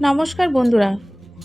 নমস্কার বন্ধুরা,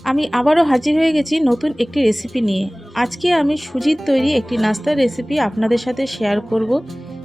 আমি আবারও হাজির হয়ে গেছি নতুন একটি রেসিপি নিয়ে। আজকে আমি সুজির তৈরি একটি নাস্তার রেসিপি আপনাদের সাথে শেয়ার করব।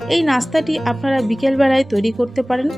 এই নাস্তাটি আপনারা বিকেলবেলায় তৈরি করতে পারেন,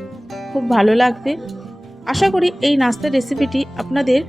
খুব ভালো লাগবে। আশা করি এই নাস্তার রেসিপিটি আপনাদের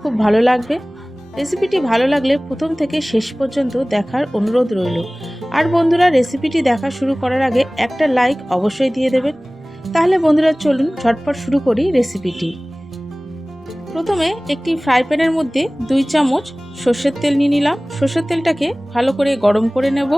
খুব ভালো লাগবে। রেসিপিটি ভালো লাগলে প্রথম থেকে শেষ পর্যন্ত দেখার অনুরোধ রইল। আর বন্ধুরা রেসিপিটি দেখা শুরু করার আগে একটা লাইক অবশ্যই দিয়ে দেবেন। তাহলে বন্ধুরা, চলুন ঝটপট শুরু করি রেসিপিটি প্রথমে একটি ফ্রাই প্যানের মধ্যে দুই চামচ সর্ষের তেল নিয়ে নিলাম। সর্ষের তেলটাকে ভালো করে গরম করে নেব।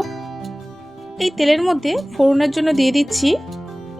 এই তেলের মধ্যে ফোড়নের জন্য দিয়ে দিচ্ছি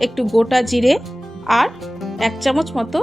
একটু গোটা জিরে আর এক চামচ মতো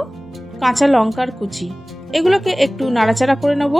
কাঁচা লঙ্কার কুচি। এগুলোকে একটু নাড়াচাড়া করে নেব।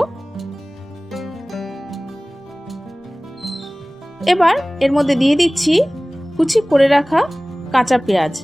এবার এর মধ্যে দিয়ে দিচ্ছি কুচি করে রাখা কাঁচা পেঁয়াজ।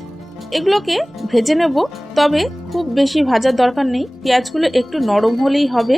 এগুলোকে ভেজে নেব, তবে খুব বেশি ভাজার দরকার নেই। পেঁয়াজগুলো একটু নরম হলেই হবে।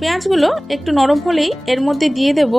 পেঁয়াজগুলো একটু নরম হলেই এর মধ্যে দিয়ে দেব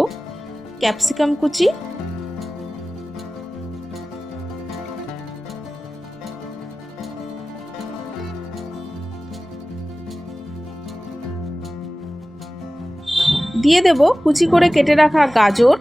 ক্যাপসিকাম কুচি। দিয়ে দেব কুচি করে কেটে রাখা গাজর।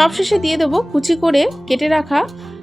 সবশেষে দিয়ে দেবো কুচি করে কেটে রাখা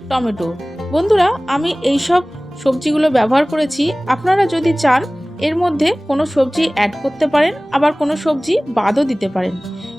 টমেটো। বন্ধুরা, আমি এই সব সবজিগুলো ব্যবহার করেছি। আপনারা যদি চান, এর মধ্যে কোনো সবজি অ্যাড করতে পারেন, আবার কোনো সবজি বাদও দিতে পারেন।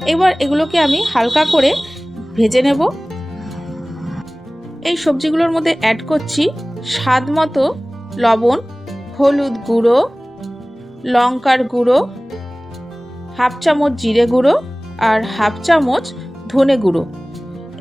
এবার এগুলোকে আমি হালকা করে ভেজে নেব। এই সবজিগুলোর মধ্যে অ্যাড করছি স্বাদ মতো লবণ, হলুদ গুঁড়ো, লঙ্কার গুঁড়ো, হাফ চামচ জিরে গুঁড়ো আর হাফ চামচ ধনে গুঁড়ো।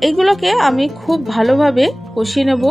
এইগুলোকে আমি খুব ভালোভাবে কষিয়ে নেব।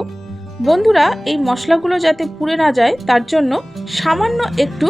বন্ধুরা, এই মশলাগুলো যাতে পুড়ে না যায়, তার জন্য সামান্য একটু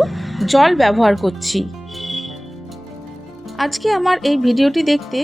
জল ব্যবহার করছি। আজকে আমার এই ভিডিওটি দেখতে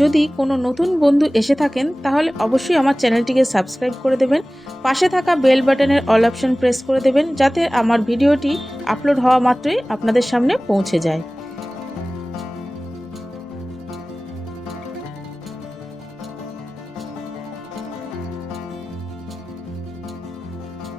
যদি কোনো নতুন বন্ধু এসে থাকেন, তাহলে অবশ্যই আমার চ্যানেলটিকে সাবস্ক্রাইব করে দেবেন, পাশে থাকা বেল বাটনের অল অপশন প্রেস করে দেবেন, যাতে আমার ভিডিওটি আপলোড হওয়া মাত্রই আপনাদের সামনে পৌঁছে যায়।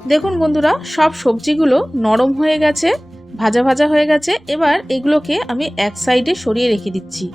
দেখুন বন্ধুরা, সব সবজিগুলো নরম হয়ে গেছে, ভাজা ভাজা হয়ে গেছে। এবার এগুলোকে আমি এক সাইডে সরিয়ে রেখে দিচ্ছি।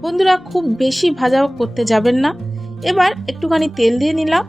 বন্ধুরা, খুব বেশি ভাজা করতে যাবেন না। এবার একটুখানি তেল দিয়ে নিলাম।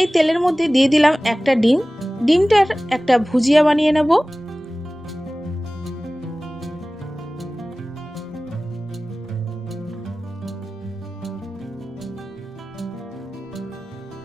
এই তেলের মধ্যে দিয়ে দিলাম একটা ডিম। ডিমটার একটা ভুজিয়া বানিয়ে নেব।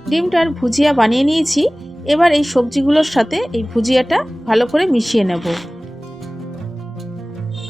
ডিমটার ভুজিয়া বানিয়ে নিয়েছি। এবার এই সবজিগুলোর সাথে এই ভুজিয়াটা ভালো করে মিশিয়ে নেব।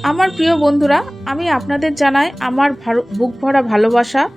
আমার প্রিয় বন্ধুরা, আমি আপনাদের জানাই আমার বুক ভরা ভালোবাসা,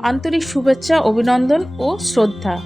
আন্তরিক শুভেচ্ছা, অভিনন্দন ও শ্রদ্ধা।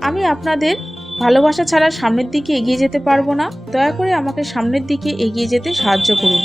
আমি আপনাদের ভালোবাসা ছাড়া সামনের দিকে এগিয়ে যেতে পারব না। দয়া করে আমাকে সামনের দিকে এগিয়ে যেতে সাহায্য করুন।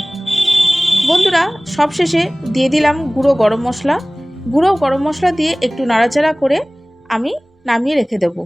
বন্ধুরা, সবশেষে দিয়ে দিলাম গুঁড়ো গরম মশলা। গুঁড়ো গরম মশলা দিয়ে একটু নাড়াচাড়া করে আমি নামিয়ে রেখে দেবো।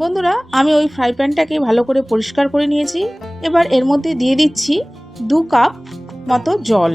বন্ধুরা, আমি ওই ফ্রাই প্যানটাকে ভালো করে পরিষ্কার করে নিয়েছি। এবার এর মধ্যে দিয়ে দিচ্ছি দু কাপ মতো জল।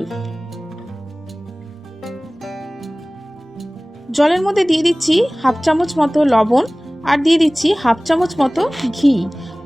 জলের মধ্যে দিয়ে দিচ্ছি হাফ চামচ মতো লবণ আর দিয়ে দিচ্ছি হাফ চামচ মতো ঘি।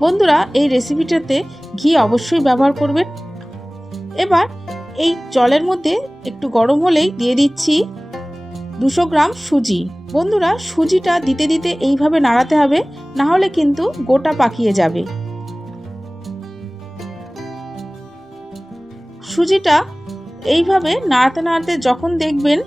বন্ধুরা, এই রেসিপিটাতে ঘি অবশ্যই ব্যবহার করবেন। এবার এই জলের মধ্যে একটু গরম হলেই দিয়ে দিচ্ছি দুশো গ্রাম সুজি। বন্ধুরা, সুজিটা দিতে দিতে এইভাবে নাড়াতে হবে, না হলে কিন্তু গোটা পাকিয়ে যাবে। সুজিটা এইভাবে নাড়াতে নাড়াতে যখন দেখবেন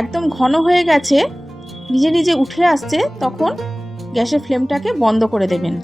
একদম ঘন হয়ে গেছে, নিজে নিজে উঠে আসছে, তখন গ্যাসের ফ্লেমটাকে বন্ধ করে দেবেন।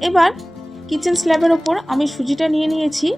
এবার কিচেন স্ল্যাবের ওপর আমি সুজিটা নিয়ে নিয়েছি।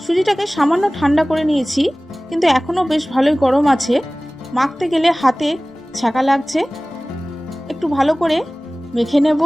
সুজিটাকে সামান্য ঠান্ডা করে নিয়েছি, কিন্তু এখনও বেশ ভালোই গরম আছে। মাখতে গেলে হাতে ছ্যাঁকা লাগছে। একটু ভালো করে মেখে নেব।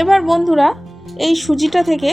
এবার বন্ধুরা, এই সুজিটা থেকে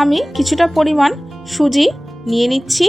আমি কিছুটা পরিমাণ সুজি নিয়ে নিচ্ছি।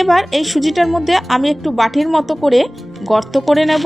এবার এই সুজিটার মধ্যে আমি একটু বাটির মতো করে গর্ত করে নেব।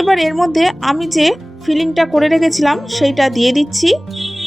এবার এর মধ্যে আমি যে ফিলিংটা করে রেখেছিলাম, সেইটা দিয়ে দিচ্ছি।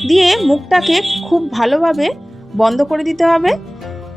দিয়ে মুখটাকে খুব ভালোভাবে বন্ধ করে দিতে হবে।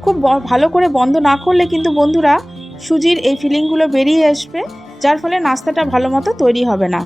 খুব ভালো করে বন্ধ না করলে কিন্তু বন্ধুরা সুজির এই ফিলিংগুলো বেরিয়ে আসবে, যার ফলে নাস্তাটা ভালো মতো তৈরি হবে না।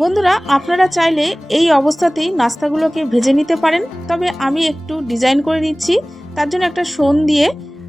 বন্ধুরা, আপনারা চাইলে এই অবস্থাতেই নাস্তাগুলোকে ভেজে নিতে পারেন, তবে আমি একটু ডিজাইন করে নিচ্ছি। তার জন্য একটা সোন দিয়ে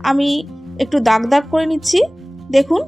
আমি একটু দাগ দাগ করে নিচ্ছি। দেখুন,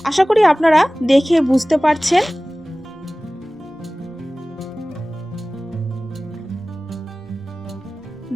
আশা করি আপনারা দেখে বুঝতে পারছেন।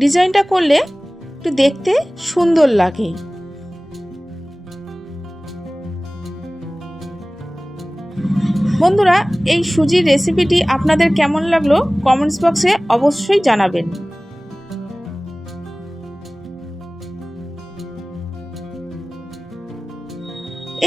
ডিজাইনটা করলে একটু দেখতে সুন্দর লাগে। বন্ধুরা, এই সুজির রেসিপিটি আপনাদের কেমন লাগল কমেন্টস বক্সে অবশ্যই জানাবেন।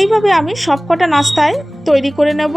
এইভাবে আমি সবকটা নাস্তায় তৈরি করে নেব।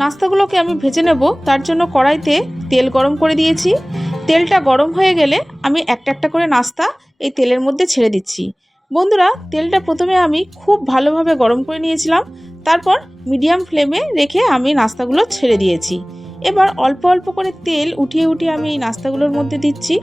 নাস্তাগুলোকে আমি ভেজে নেব। তার জন্য কড়াইতে তেল গরম করে দিয়েছি। তেলটা গরম হয়ে গেলে আমি একটা একটা করে নাস্তা এই তেলের মধ্যে ছেড়ে দিচ্ছি। বন্ধুরা, তেলটা প্রথমে আমি খুব ভালোভাবে গরম করে নিয়েছিলাম। তারপর মিডিয়াম ফ্লেমে রেখে আমি নাস্তাগুলো ছেড়ে দিয়েছি। এবার অল্প অল্প করে তেল উঠিয়ে উঠিয়ে আমি এই নাস্তাগুলোর মধ্যে দিচ্ছি।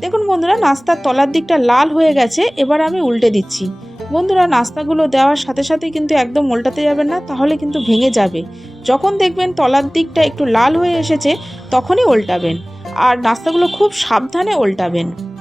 দেখুন বন্ধুরা, নাস্তার তলার দিকটা লাল হয়ে গেছে। এবার আমি উল্টে দিচ্ছি। বন্ধুরা, নাস্তাগুলো দেওয়ার সাথে সাথে কিন্তু একদম উল্টাতে যাবেন না, তাহলে কিন্তু ভেঙে যাবে। যখন দেখবেন তলার দিকটা একটু লাল হয়ে এসেছে, তখনই উল্টাবেন। আর নাস্তাগুলো খুব সাবধানে উল্টাবেন।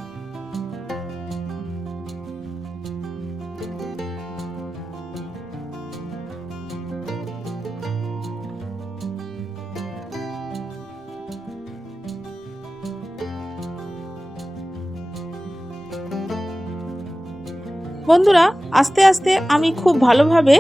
বন্ধুরা, আস্তে আস্তে আমি খুব ভালোভাবে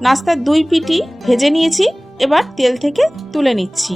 নাস্তার দুই পিটি ভেজে নিয়েছি, এবার তেল থেকে তুলে নিচ্ছি।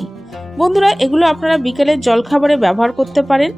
বন্ধুরা, এগুলো আপনারা বিকেলের জলখাবারে ব্যবহার করতে পারেন।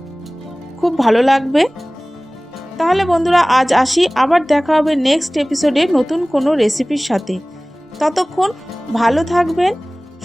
খুব ভালো লাগবে। তাহলে বন্ধুরা, আজ আসি, আবার দেখা হবে নেক্সট এপিসোডে নতুন কোনো রেসিপির সাথে। ততক্ষণ ভালো থাকবেন,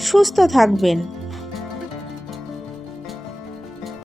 সুস্থ থাকবেন।